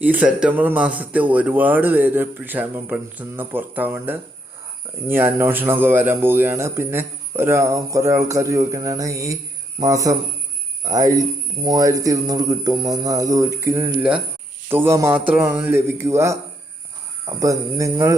ഈ സെപ്റ്റംബർ മാസത്തെ ഒരുപാട് പേര് ക്ഷേമ നിന്ന് പുറത്താവേണ്ട. ഇനി അന്വേഷണമൊക്കെ വരാൻ പോവുകയാണ്. പിന്നെ ഒരാ കുറേ ആൾക്കാർ ചോദിക്കുന്നതാണ് ഈ മാസം ആയി മൂവായിരത്തി ഇരുന്നൂറ് കിട്ടുമെന്ന്. അത് ഒരിക്കലും ഇല്ല. തുക മാത്രമാണ് ലഭിക്കുക. അപ്പം നിങ്ങൾ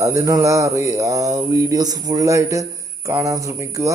അതിനുള്ള അറി വീഡിയോസ് ഫുള്ളായിട്ട് കാണാൻ ശ്രമിക്കുക.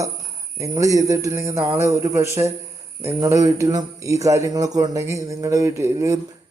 നിങ്ങൾ ചെയ്തിട്ടില്ലെങ്കിൽ നാളെ ഒരു പക്ഷേ നിങ്ങളുടെ വീട്ടിലും ഈ കാര്യങ്ങളൊക്കെ ഉണ്ടെങ്കിൽ നിങ്ങളുടെ വീട്ടിലും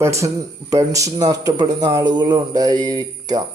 പെൻഷൻ പെൻഷൻ നഷ്ടപ്പെടുന്ന ആളുകളും ഉണ്ടായിരിക്കാം.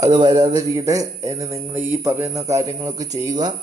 അത് വരാതിരിക്കട്ടെ അതിന് നിങ്ങൾ ഈ പറയുന്ന കാര്യങ്ങളൊക്കെ ചെയ്യുക.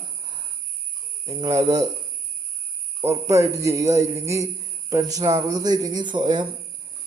നിങ്ങളത് ഉറപ്പായിട്ടും ചെയ്യുക. ഇല്ലെങ്കിൽ പെൻഷൻ അർഹത ഇല്ലെങ്കിൽ സ്വയം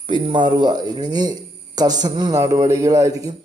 പിന്മാറുക. ഇല്ലെങ്കിൽ കർശന നടപടികളായിരിക്കും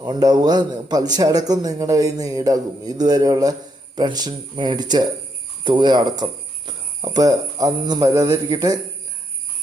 ഉണ്ടാവുക. പലിശ അടക്കം നിങ്ങളുടെ കയ്യിൽ നിന്ന് ഈടാകും. ഇതുവരെയുള്ള പെൻഷൻ മേടിച്ച തുക അടക്കം. അപ്പോൾ അതൊന്നും വരാതിരിക്കട്ടെ.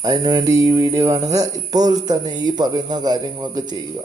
അതിനുവേണ്ടി ഈ വീഡിയോ കാണുക. ഇപ്പോൾ തന്നെ ഈ പറയുന്ന കാര്യങ്ങളൊക്കെ ചെയ്യുക.